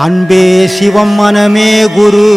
அன்பே சிவம் மனமே குரு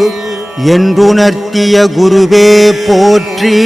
என்றுணர்த்திய குருவே போற்றி.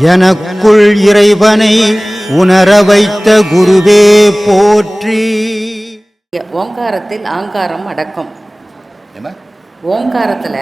எனக்குள் இறைவனை உணர வைத்த குருவே போற்றி. ஓங்காரத்தில் ஆங்காரம் அடக்கம். என்ன? ஓங்காரத்தில்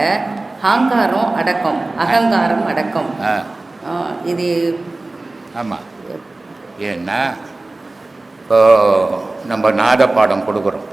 ஆங்காரம் அடக்கம் அகங்காரம் அடக்கம். ஆ. ஆ, இது ஆமாம் ஏன்னா இப்போ நம்ம நாத பாடம் கொடுக்குறோம்.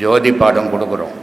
ஜோதி பாடம் கொடுக்குறோம்.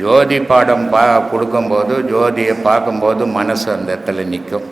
ஜோதி பாடம் பா கொடுக்கும்போது ஜோதியை பார்க்கும்போது மனசு அந்த இடத்துல நிற்கும்.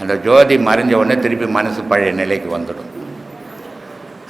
அந்த ஜோதி மறைஞ்ச உடனே திருப்பி மனசு பழைய நிலைக்கு வந்துடும்.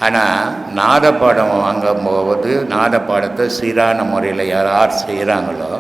ஆனால் நாத பாடம் வாங்கும்போது நாத பாடத்தை சீரான முறையில் யார் யார் செய்கிறாங்களோ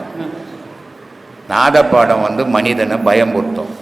நாத பாடம் வந்து மனிதனை பயம்புறுத்தும்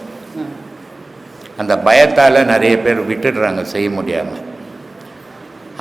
அந்த பயத்தால் நிறைய பேர் விட்டுடுறாங்க செய்ய முடியாமல்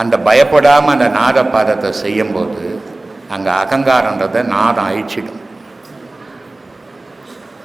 அந்த பயப்படாமல் அந்த நாத பாதத்தை செய்யும்போது அங்கே அகங்காரன்றதை நாதம் அழிச்சிடும்.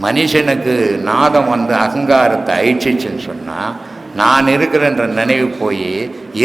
மனுஷனுக்கு நாதம் வந்து அகங்காரத்தை அழிச்சிச்சுன்னு சொன்னால் நான் இருக்கிறேன்ற நினைவு போய்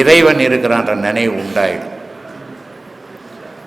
இறைவன் இருக்கிறான்ற நினைவு உண்டாயிடும்.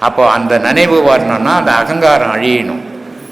அப்போ அந்த நினைவு வரணும்னா அந்த அகங்காரம் அழியணும்.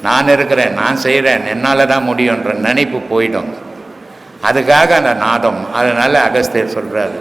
நான் இருக்கிறேன் நான் செய்கிறேன் என்னால் தான் முடியுன்ற நினைப்பு போயிடும். அதுக்காக அந்த நாதம் அதனால் அகஸ்தியர் சொல்கிறாரு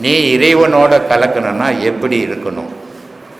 நீ இறைவனோட கலக்கணும்னா எப்படி இருக்கணும்?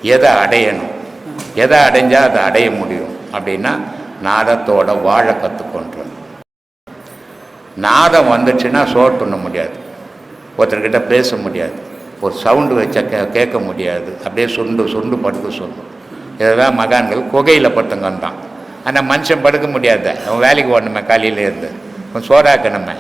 எதை அடையணும்? எதை அடைஞ்சால் அதை அடைய முடியும்? அப்படின்னா நாதத்தோட வாழ கற்றுக்கொன்றோம் நாதம் வந்துச்சுன்னா சோர் பண்ண முடியாது. ஒருத்தர்கிட்ட பேச முடியாது. ஒரு சவுண்டு வச்ச கே கேட்க முடியாது. அப்படியே சுண்டு சுண்டு படுக்க சொல்லும். இதெல்லாம் மகான்கள் குகையில் படுத்துங்க தான் ஆனால் மனுஷன் படுக்க முடியாது. அவன் வேலைக்கு ஓடணுமே காலையிலேருந்து. அவன் சோறாக்கணுமே.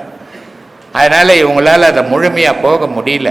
அதனால் இவங்களால் அதை முழுமையாக போக முடியல.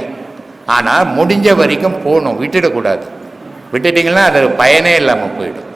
ஆனால் முடிஞ்ச வரைக்கும் போகணும் விட்டுடக்கூடாது விட்டுட்டிங்கன்னா அது பயனே இல்லாமல் போயிடும்.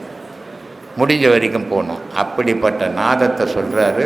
முடிஞ்ச வரைக்கும் போகணும். அப்படிப்பட்ட நாதத்தை சொல்கிறாரு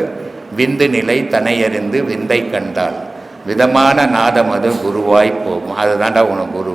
விந்து நிலை தனையறிந்து விந்தை கண்டால். விதமான நாதம் அது குருவாய் போகும். அதுதான்டா உனக்கு குரு.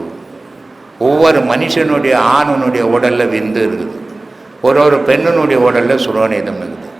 ஒவ்வொரு மனுஷனுடைய ஆணுனுடைய உடலில் விந்து இருக்குது. ஒரு ஒரு பெண்ணினுடைய உடலில் சுரோனிதம் இருக்குது.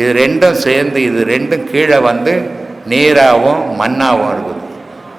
இது ரெண்டும் சேர்ந்து இது ரெண்டும் கீழே வந்து நீராகவும் மண்ணாகவும் இருக்குது.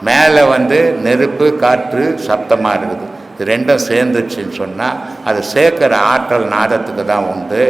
மேலே வந்து நெருப்பு காற்று சப்தமாக இருக்குது. இது ரெண்டும் சேர்ந்துச்சுன்னு சொன்னால் அது சேர்க்குற ஆற்றல் நாதத்துக்கு தான் உண்டு.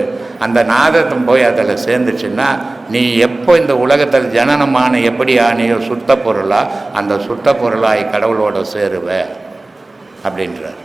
அந்த நாதத்தை போய் அதில் சேர்ந்துச்சுன்னா நீ எப்போ இந்த உலகத்தில் ஜனனமான எப்படி ஆனியோ சுத்த பொருளா அந்த சுத்த பொருளாய் கடவுளோட சேருவ அப்படின்றார்.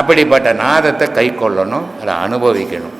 அப்படிப்பட்ட நாதத்தை கை கொள்ளணும் அதை அனுபவிக்கணும்.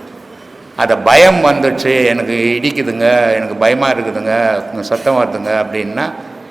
அதை பயம் வந்துச்சு எனக்கு இடிக்குதுங்க எனக்கு பயமாக இருக்குதுங்க சத்தம் வருதுங்க அப்படின்னா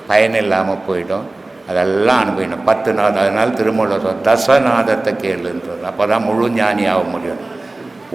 பயன் இல்லாமல் போயிடும். அதெல்லாம் அனுபவிக்கணும். பத்து நாள் அதனால் திருமூலர் தசநாதத்தை கேளுன்றார் அப்போ தான் முழு ஞானி ஆக முடியும்.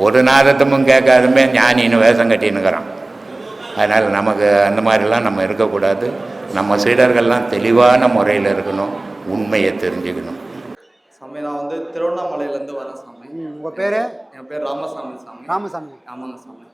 ஒரு நாதத்தமும் கேட்காதுமே ஞானின்னு வேஷம் கட்டின்னுக்கிறான். அதனால் நமக்கு அந்த மாதிரிலாம் நம்ம இருக்கக்கூடாது. நம்ம சீடர்கள்லாம் தெளிவான முறையில் இருக்கணும் உண்மையை தெரிஞ்சுக்கணும். சாமி நான் வந்து திருவண்ணாமலையிலேருந்து வரேன் சாமி. உங்கள் பேர்? என் பேர் ராமசாமி சாமி. ராமசாமி. ஆமாங்க சாமி.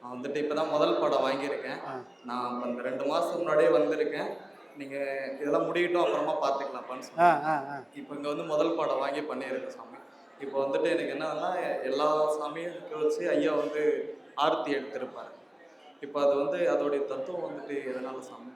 நான் வந்துட்டு இப்போ தான் முதல் படம் வாங்கியிருக்கேன். நான் இந்த ரெண்டு மாதம் முன்னாடியே வந்திருக்கேன். நீங்கள் இதெல்லாம் முடியட்டும் அப்புறமா பார்த்துக்கலாம்ப்பான்னு சொன்னேன் இப்போ இங்கே வந்து முதல் படம் வாங்கி பண்ணியிருக்கேன் சாமி. இப்போ வந்துட்டு எனக்கு என்னன்னா எல்லா சாமியும் வச்சு ஐயா வந்து ஆரத்தி எடுத்திருப்பாரு. இப்போ அது வந்து அதோடைய தத்துவம் வந்துட்டு எதனால சாமி?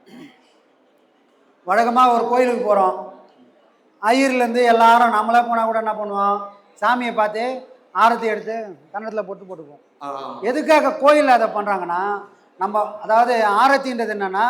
வழக்கமாக ஒரு கோயிலுக்கு போகிறோம் ஐயர்லேருந்து எல்லாரும் நம்மளே போனால் கூட என்ன பண்ணுவோம்? சாமியை பார்த்து ஆரத்தி எடுத்து கன்னத்தில் போட்டு போட்டுக்குவோம். எதுக்காக கோயிலில் அதை பண்ணுறாங்கன்னா நம்ம அதாவது ஆரத்தின்றது என்னென்னா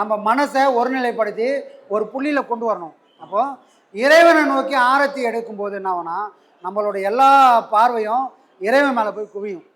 நம்ம மனசை ஒருநிலைப்படுத்தி ஒரு புள்ளியில் கொண்டு வரணும். அப்போது இறைவனை நோக்கி ஆரத்தி எடுக்கும்போது என்ன ஆகும்னா நம்மளோட எல்லா பார்வையும் இறைவன் மேலே போய் குவியும்.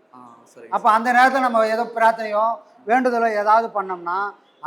சரி அப்போ அந்த நேரத்தில் நம்ம ஏதோ பிரார்த்தனையோ வேண்டுதலோ ஏதாவது பண்ணோம்னா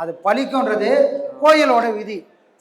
அது பலிக்கும்ன்றது கோயிலோட விதி.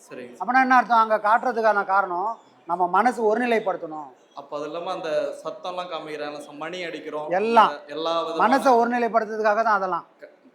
சரிங்க. அப்படின்னா என்ன அர்த்தம்? அங்கே காட்டுறதுக்கான காரணம் நம்ம மனசு ஒருநிலைப்படுத்தணும். அப்போ அது இல்லாமல் அந்த சத்தம்லாம் காமிக்கிறாங்க ச- மணி அடிக்கிறோம். எல்லாம். எல்லா மனசை ஒருநிலைப்படுத்துறதுக்காக தான் அதெல்லாம்.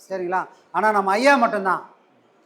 சரிங்களா? ஆனால் நம்ம ஐயா மட்டும்தான்.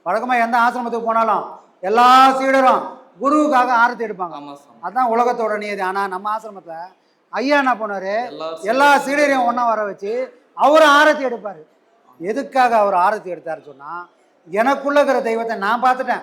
வழக்கமாக எந்த ஆசிரமத்துக்கு போனாலும் எல்லா சீடரும் குருவுக்காக ஆரத்தி எடுப்பாங்க. அதுதான் உலகத்தோட நியதி. ஆனால் நம்ம ஆசிரமத்தில் ஐயா என்ன பண்ணாரு எல்லா எல்லா சீடரையும் ஒன்றா வர வச்சு அவர் ஆரத்தி எடுப்பார். எதுக்காக அவர் ஆரத்தி எடுத்தார் சொன்னால் எனக்குள்ள இருக்கிற தெய்வத்தை நான் பார்த்துட்டேன்.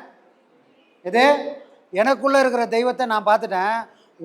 எது? எனக்குள்ளே இருக்கிற தெய்வத்தை நான் பார்த்துட்டேன்.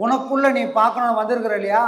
உனக்குள்ளே நீ பார்க்கணும்னு வந்திருக்கிற இல்லையா?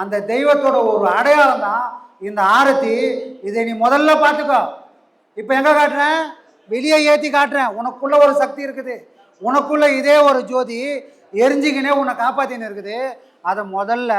அந்த தெய்வத்தோட ஒரு அடையாளம் தான் இந்த ஆரத்தி. இதை நீ முதல்ல பார்த்துக்கோ. இப்போ எங்கே காட்டுறேன்? வெளியே ஏற்றி காட்டுறேன். உனக்குள்ளே ஒரு சக்தி இருக்குது. உனக்குள்ளே இதே ஒரு ஜோதி எரிஞ்சிக்கினே உன்னை காப்பாற்றின்னு இருக்குது. அதை முதல்ல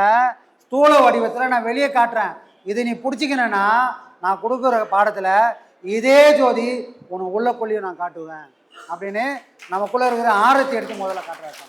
ஸ்தூல வடிவத்தில் நான் வெளியே காட்டுறேன். இதை நீ பிடிச்சிக்கினேன்னா நான் கொடுக்குற பாடத்தில் இதே ஜோதி உன உள்ளக்குள்ளேயும் நான் காட்டுவேன். அப்படின்னு நமக்குள்ளே இருக்கிற ஆரத்தி எடுத்து முதல்ல காட்டுறாரு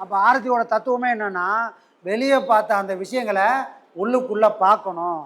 அப்போ ஆரத்தியோட தத்துவமே என்னன்னா வெளியே பார்த்த அந்த விஷயங்களை உள்ளுக்குள்ளே பார்க்கணும்.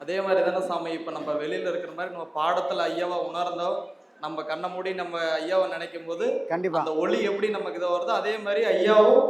அதே மாதிரி தானே சாமி இப்போ நம்ம வெளியில இருக்கிற மாதிரி நம்ம பாடத்துல ஐயாவை உணர்ந்தோம் நம்ம கண்ணை மூடி நம்ம ஐயாவை நினைக்கும் போது கண்டிப்பாக அந்த ஒளி எப்படி நமக்கு இதை வருதோ அதே மாதிரி ஐயாவும்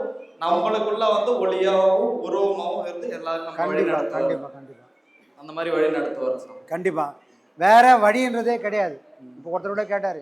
நம்மளுக்குள்ள வந்து ஒளியாகவும் உருவமாகவும் இருந்து எல்லாரும் நம்ம வழி கண்டிப்பாக கண்டிப்பாக அந்த மாதிரி வழி நடத்துவார் கண்டிப்பாக வேற வழின்றதே கிடையாது. இப்போ ஒருத்தர் கூட கேட்டார்.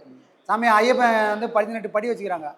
சாமி ஐயப்பன் வந்து பதினெட்டு படி வச்சுக்கிறாங்க.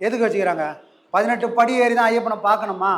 எதுக்கு வச்சுக்கிறாங்க? பதினெட்டு படி ஏறி தான் ஐயப்பனை பார்க்கணுமா?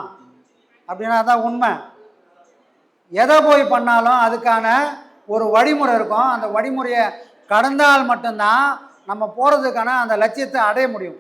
அப்படின்னா தான் உண்மை. எதை போய் பண்ணாலும் அதுக்கான ஒரு வழிமுறை இருக்கும். அந்த வழிமுறையை கடந்தால் மட்டும்தான் நம்ம போகிறதுக்கான அந்த லட்சியத்தை அடைய முடியும்.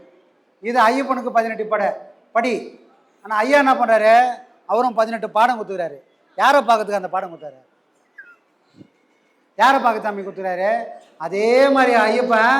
இது ஐயப்பனுக்கு பதினெட்டு படை படி. ஆனால் ஐயா என்ன பண்ணுறாரு அவரும் பதினெட்டு பாடம் கொடுத்துக்கிறாரு யாரை பார்க்கறதுக்கு அந்த பாடம் கொடுத்தாரு யாரை பார்க்க தம்பி கொடுத்துறாரு அதே மாதிரி ஐயப்பன்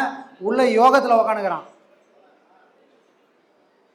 உள்ள யோகத்தில் உக்காணுக்கிறான்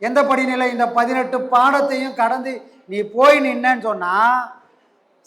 எந்த படிநிலை இந்த பதினெட்டு பாடத்தையும் கடந்து நீ போய் நின்னேன்னு சொன்னால்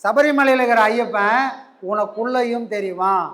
சபரிமலையில் இருக்கிற ஐயப்பன் உனக்குள்ளையும் தெரியுவான்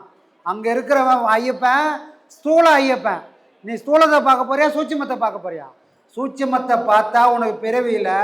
அங்கே இருக்கிறவன் ஐயப்பன் ஸ்தூல ஐயப்பன். நீ ஸ்தூலத்தை பார்க்க போறியா சூட்சிமத்தை பார்க்க போறியா? சூட்சிமத்தை பார்த்தா உனக்கு பிறவியில்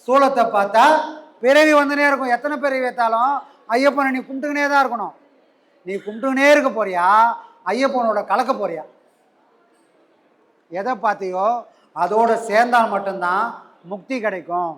ஸ்தூலத்தை பார்த்தா பிறவி வந்துனே இருக்கும். எத்தனை பிறவி வைத்தாலும் ஐயப்பனை நீ கும்பிட்டுக்கினே தான் இருக்கணும். நீ கும்பிட்டுக்கினே இருக்க போறியா? ஐயப்பனோட கலக்க போறியா? எதை பார்த்தியோ அதோட சேர்ந்தால் மட்டும்தான் முக்தி கிடைக்கும்.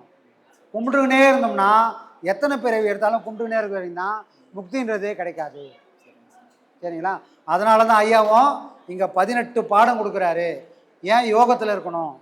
கும்பிட்டுக்கினே இருந்தோம்னா எத்தனை பிறவி எடுத்தாலும் கும்பிட்டுக்கினே இருக்க வரைக்கும் தான் முக்தின்றதே கிடைக்காது. சரிங்களா? அதனால தான் ஐயாவும் இங்கே பதினெட்டு பாடம் கொடுக்குறாரு. ஏன் யோகத்தில் இருக்கணும்?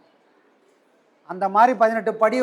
அந்த மாதிரி பதினெட்டு படி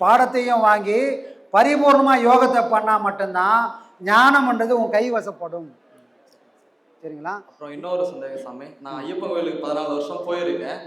பாடத்தையும் வாங்கி பரிபூர்ணமாக யோகத்தை பண்ணால் மட்டும்தான் ஞானம்ன்றது உன் கை வசப்படும். சரிங்களா? அப்புறம் இன்னொரு சந்தேகம் சாமி. நான் ஐயப்பன் கோயிலுக்கு பதினாலு வருஷம் போயிருக்கேன்.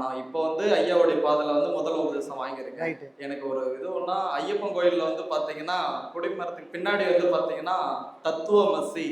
நான் இப்போ வந்து ஐயாவுடைய பாதையில வந்து முதல் உபதேசம் வாங்கியிருக்கேன். எனக்கு ஒரு இது ஒன்றா ஐயப்பன் கோயிலில் வந்து பார்த்தீங்கன்னா கொடிமரத்துக்கு பின்னாடி வந்து பார்த்தீங்கன்னா தத்துவமசி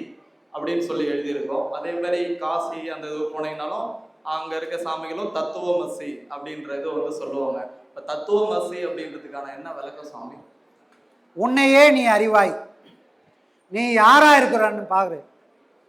அப்படின்னு சொல்லி எழுதியிருக்கோம். அதே மாதிரி காசி அந்த இது போனீங்கனாலும் அங்கே இருக்க சாமிகளும் தத்துவமசி அப்படின்ற இது வந்து சொல்லுவாங்க. இப்போ தத்துவமசி அப்படின்றதுக்கான என்ன விளக்கம் சாமி? உன்னையே நீ அறிவாய். நீ யாரா இருக்கிறன்னு பாரு.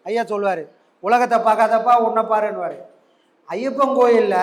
ஐயா சொல்லுவார் உலகத்தை பார்க்காதப்பா உன்னை பாருன்னுவார். ஐயப்பன் கோயிலில்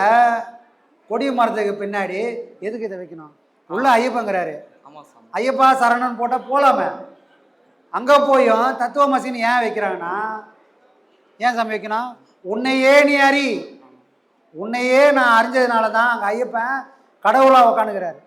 கொடி மரத்துக்கு பின்னாடி எதுக்கு இதை வைக்கணும்? உள்ள ஐயப்பங்கிறாரு. ஐயப்பா சரணன் போட்டால் போகலாமே அங்கே போயும் தத்துவமசின்னு ஏன் வைக்கிறாங்கன்னா ஏன் சாமி வைக்கணும்? உன்னையே நீ அறி. உன்னையே நான் அறிஞ்சதுனால தான் அங்கே ஐயப்பன் கடவுளாக உக்காந்துக்கிறாரு.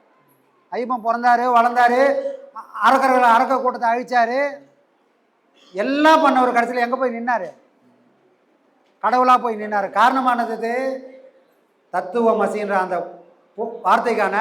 ஐயப்பன் பிறந்தாரு வளர்ந்தாரு அரக்கர்களை அரக்க கூட்டத்தை அழிச்சாரு. எல்லாம் பண்ணவர் கடைசியில் எங்கே போய் நின்னாரு? கடவுளாக போய் நின்னார். காரணமானது தத்துவ தத்துவமசின்ற அந்த பொ- வார்த்தைக்கான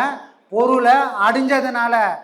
பொருளை அடிஞ்சதுனால.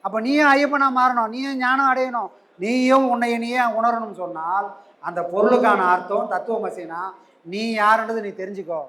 அப்போ நீயும் ஐயப்பனாக மாறணும். நீயும் ஞானம் அடையணும். நீயும் உன்னை நீயே உணரணும்னு சொன்னால் அந்த பொருளுக்கான அர்த்தம் தத்துவமசினா நீ யாருன்றது நீ தெரிஞ்சுக்கோ.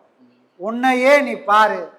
உன்னையே நீ பாரு.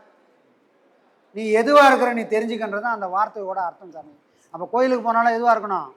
நீ எதுவாக இருக்கிற நீ தெரிஞ்சுக்கன்றது அந்த வார்த்தையோட அர்த்தம் சாமி. அப்போ கோயிலுக்கு போனாலும் எதுவாக இருக்கணும்?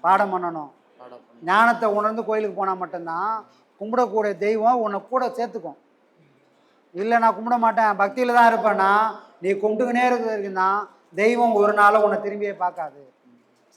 பாடம் பண்ணணும். ஞானத்தை உணர்ந்து கோயிலுக்கு போனால் மட்டும்தான் கும்பிடக்கூடிய தெய்வம் உன்னை கூட சேர்த்துக்கும். இல்லை நான் கும்பிட மாட்டேன். பக்தியில் தான் இருப்பேன்னா நீ கும்பிட்டுக்கினே தான் தெய்வம் ஒரு நாளும் உன்னை திரும்பியே பார்க்காது.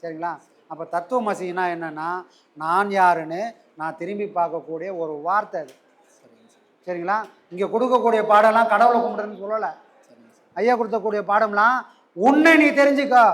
சரிங்களா? அப்போ தத்துவமசினா என்னன்னா நான் யாருன்னு நான் திரும்பி பார்க்கக்கூடிய ஒரு வார்த்தை அது. சரிங்களா? இங்கே கொடுக்கக்கூடிய பாடம்லாம் கடவுளை கும்பிடுறேன்னு சொல்லலை. ஐயா கொடுத்தக்கூடிய பாடம்லாம் உன்னை நீ தெரிஞ்சுக்கோ.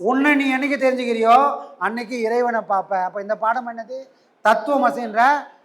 உன்னை நீ என்னைக்கு தெரிஞ்சுக்கிறியோ அன்னைக்கு இறைவனை பார்ப்ப அப்போ இந்த பாடம் என்னது? தத்துவமசின்ற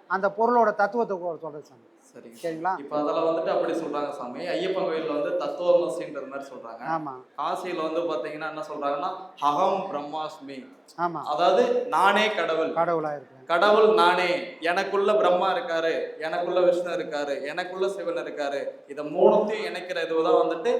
அந்த பொருளோட தத்துவத்தை சொல்கிறது சாமி. சரிங்க. சரிங்களா? இப்போ அதில் வந்துட்டு அப்படி சொல்றாங்க சாமி. ஐயப்பன் கோயிலில் வந்து தத்துவமசின்றது மாதிரி சொல்றாங்க. ஆமாம் காசியில் வந்து பார்த்தீங்கன்னா என்ன சொல்றாங்கன்னா அகம் பிரம்மாஸ்மி. ஆமாம் அதாவது நானே கடவுள். கடவுளாக இருக்கிறேன் கடவுள் நானே எனக்குள்ள பிரம்மா இருக்காரு எனக்குள்ள விஷ்ணு இருக்காரு எனக்குள்ள சிவன் இருக்காரு இதை மூணுத்தையும் இணைக்கிற இதுதான் வந்துட்டு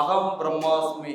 அகம் பிரம்மாஸ்மி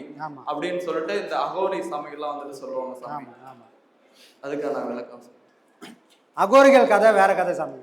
அப்படின்னு சொல்லிட்டு இந்த அகோரி சாமிகள்லாம் வந்துட்டு சொல்லுவாங்க சாமி. அதுக்கான விளக்கம். அகோரிகள் கதை வேற கதை சாமி.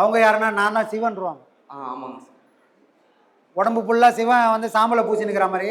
அவங்க யாருன்னா நான் தான் சிவன்ருவாங்க. ஆ ஆமாங்க சாமி. உடம்பு ஃபுல்லாக சிவன் வந்து சாம்பலை பூசினுக்கிற மாதிரி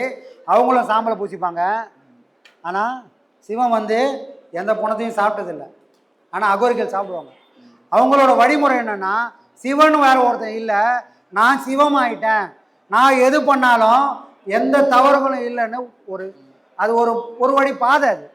அவங்களும் சாம்பலை பூசிப்பாங்க. ஆனால் சிவன் வந்து எந்த பணத்தையும் சாப்பிட்டதில்லை. ஆனால் அகோரிகள் சாப்பிடுவாங்க. அவங்களோட வழிமுறை என்னென்னா சிவன் வேற ஒருத்தன் இல்லை நான் சிவம் ஆயிட்டேன் நான் எது பண்ணாலும் எந்த தவறுகளும் இல்லைன்னு ஒரு அது ஒரு ஒரு வழி பாதை அது.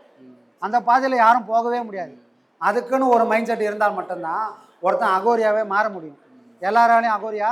அந்த பாதையில் யாரும் போகவே முடியாது. அதுக்குன்னு ஒரு மைண்ட் செட் இருந்தால் மட்டும்தான் ஒருத்தன் அகோரியாவே மாற முடியும். எல்லாராலையும் அகோரியா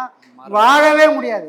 வாழவே முடியாது.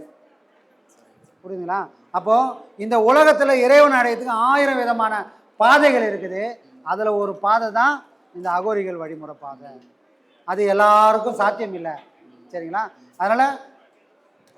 புரியுதுங்களா? அப்போ இந்த உலகத்தில் இறைவன் அடையத்துக்கு ஆயிரம் விதமான பாதைகள் இருக்குது. அதில் ஒரு பாதை தான் இந்த அகோரிகள் வழிமுறை பாதை அது எல்லாருக்கும் சாத்தியம் இல்லை சரிங்களா? அதனால்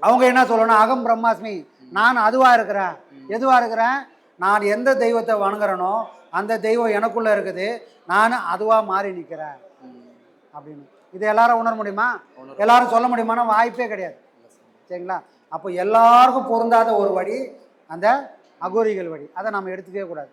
அவங்க என்ன சொல்லணும் அகம் பிரம்மாஸ்மி நான் அதுவாக இருக்கிறேன். எதுவாக இருக்கிறேன்? நான் எந்த தெய்வத்தை வணங்குறேனோ அந்த தெய்வம் எனக்குள்ளே இருக்குது. நான் அதுவாக மாறி நிற்கிறேன் அப்படின்னு. இது எல்லாரும் உணர முடியுமா? எல்லாரும் சொல்ல முடியுமானா வாய்ப்பே கிடையாது. சரிங்களா? அப்போ எல்லாருக்கும் பொருந்தாத ஒரு வழி அந்த அகோரிகள் வழி. அதை நம்ம எடுத்துக்கவே கூடாது.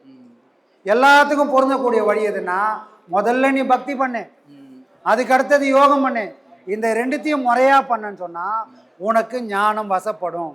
எல்லாத்துக்கும் பொருந்தக்கூடிய வழி எதுன்னா முதல்ல நீ பக்தி பண்ணு. அதுக்கு அடுத்தது யோகம் பண்ணு. இந்த ரெண்டுத்தையும் முறையா பண்ணன்னு சொன்னா உனக்கு ஞானம் வசப்படும்.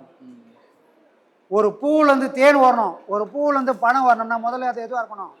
ஒரு பூவுலேருந்து தேன் வரணும். ஒரு பூவுலேருந்து பணம் வரணும்னா முதல்ல அது எதுவாக இருக்கணும்?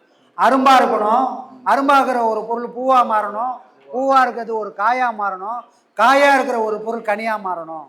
அரும்பா இருக்கணும். அரும்பாகிற ஒரு பொருள் பூவாக மாறணும். பூவாக இருக்கிறது ஒரு காயாக மாறணும். காயாக இருக்கிற ஒரு பொருள் கனியாக மாறணும்.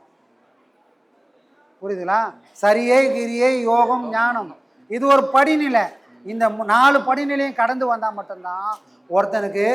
புரியுதுங்களா? சரியே கிரியை யோகம் ஞானம். இது ஒரு படிநிலை. இந்த நாலு படிநிலையும் கடந்து வந்தால் மட்டும்தான் ஒருத்தனுக்கு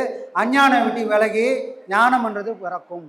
அஞ்ஞானம் விட்டு விலகி ஞானம்ன்றது பிறக்கும்.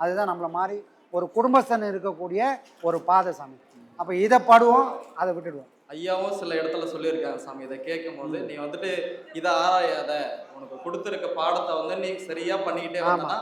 அதுதான் நம்மளை மாதிரி ஒரு குடும்பஸ்தன் இருக்கக்கூடிய ஒரு பாத சாமி அப்போ இதை படுவோம் அதை விட்டுடுவோம். ஐயாவும் சில இடத்துல சொல்லியிருக்காங்க சாமி இதை கேட்கும் போது நீ வந்துட்டு இதை ஆராயாத உனக்கு கொடுத்துருக்க பாடத்தை வந்து நீ சரியா பண்ணிக்கிட்டே வந்தனா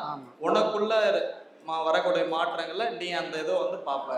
உனக்குள்ள வரக்கூடிய மாற்றங்கள்ல நீ அந்த இதை வந்து பார்ப்ப.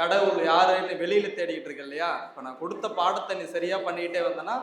கடவுள் யாருன்னு வெளியில தேடிட்டு இருக்க இல்லையா? இப்ப நான் கொடுத்த பாடத்தை நீ சரியா பண்ணிக்கிட்டே வந்தனா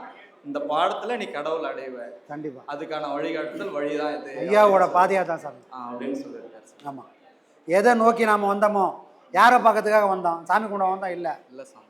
இந்த பாடத்துல நீ கடவுள் அடைவ. கண்டிப்பாக அதுக்கான வழிகாட்டுதல் வழிதான் இது. ஐயாவோட பாதையாக தான் சாமி. ஆ, அப்படின்னு சொல்லியிருக்காரு. ஆமாம் எதை நோக்கி நாம் வந்தோமோ யாரை பார்க்கறதுக்காக வந்தோம்? சாமி கும்பிட வந்தோம்? இல்லை. இல்ல சாமி.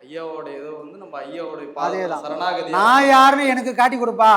ஐயாவோட இது வந்து நம்ம ஐயாவோட. பாதையில சரணாகதி. நான் யாருன்னு எனக்கு காட்டி கொடுப்பா.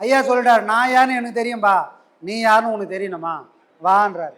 ஐயா சொல்லிட்டார் நான் யாருன்னு எனக்கு தெரியும்பா? நீ யாருன்னு உனக்கு தெரியணுமா? வான்றார்.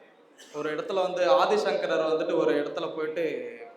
ஒரு இடத்துல வந்து ஆதிசங்கரர் வந்துட்டு ஒரு இடத்துல போயிட்டு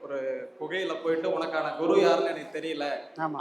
ஒரு குகையில போயிட்டு உனக்கான குரு யாருன்னு எனக்கு தெரியல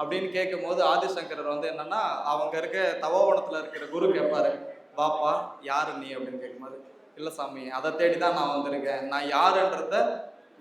அப்படின்னு கேட்கும்போது ஆதிசங்கரர் வந்து என்னன்னா அவங்க இருக்க தவோவனத்துல இருக்கிற குரு கேட்பாரு வாப்பா யாரு நீ அப்படின்னு கேட்கும்போது இல்ல சாமி அதை தேடி தான் நான் வந்திருக்கேன். நான் யாருன்றத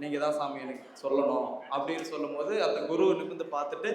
நீங்க தான் சாமி எனக்கு சொல்லணும். அப்படின்னு சொல்லும்போது அந்த குரு நிமிந்து பார்த்துட்டு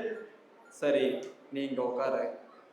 சரி நீ இங்க உட்காரு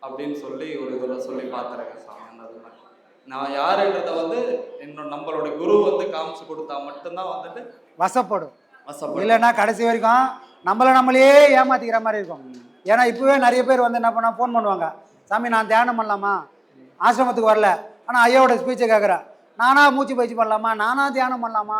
அப்படின்னு சொல்லி ஒரு இதில் சொல்லி பார்த்துருக்கேன் சாமி அந்த. நான் யாருன்றத வந்து இன்னும் நம்மளோட குரு வந்து காமிச்சு கொடுத்தா மட்டும்தான் வந்துட்டு வசப்படும். இல்லைன்னா கடைசி வரைக்கும் நம்மளை நம்மளே ஏமாத்திக்கிற மாதிரி இருக்கும். ஏன்னா இப்போவே நிறைய பேர் வந்து என்ன பண்ணா ஃபோன் பண்ணுவாங்க. சாமி நான் தியானம் பண்ணலாமா? ஆசிரமத்துக்கு வரல. ஆனால் ஐயாவோட ஸ்பீச்சை கேட்குறேன் நானாக மூச்சு பயிற்சி பண்ணலாமா? நானாக தியானம் பண்ணலாமா?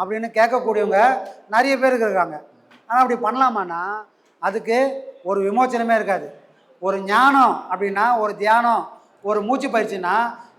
அப்படின்னு கேட்கக்கூடியவங்க நிறைய பேர் இருக்காங்க. ஆனால் அப்படி பண்ணலாமான்னா அதுக்கு ஒரு விமோச்சனமே இருக்காது. ஒரு ஞானம் அப்படின்னா ஒரு தியானம் ஒரு மூச்சு பயிற்சின்னா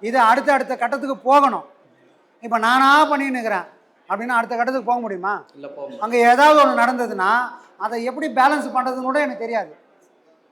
இது அடுத்த அடுத்த கட்டத்துக்கு போகணும். இப்போ நானாக பண்ணின்னு இருக்கிறேன் அப்படின்னா அடுத்த கட்டத்துக்கு போக முடியுமா? இல்ல அங்கே ஏதாவது ஒன்று நடந்ததுன்னா அதை எப்படி பேலன்ஸ் பண்ணுறதுன்னு கூட எனக்கு தெரியாது.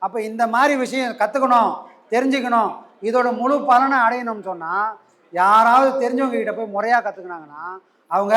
அப்போ இந்த மாதிரி விஷயம் கற்றுக்கணும் தெரிஞ்சுக்கணும் இதோட முழு பலனை அடையணும்னு சொன்னால் யாராவது தெரிஞ்சவங்க கிட்ட போய் முறையாக கற்றுக்கினாங்கன்னா அவங்க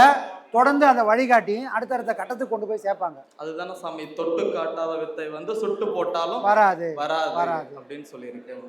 தொடர்ந்து அந்த வழிகாட்டி அடுத்தடுத்த கட்டத்துக்கு கொண்டு போய் சேர்ப்பாங்க. அதுதானே சாமி தொட்டு காட்டாத வித்தை வந்து சுட்டு போட்டாலும் வராது. வராது வராது. அப்படின்னு சொல்லியிருக்கேன்.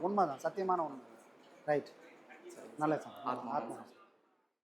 உண்மைதான். சத்தியமான உண்மை. ரைட் நல்ல. ஆத்மா.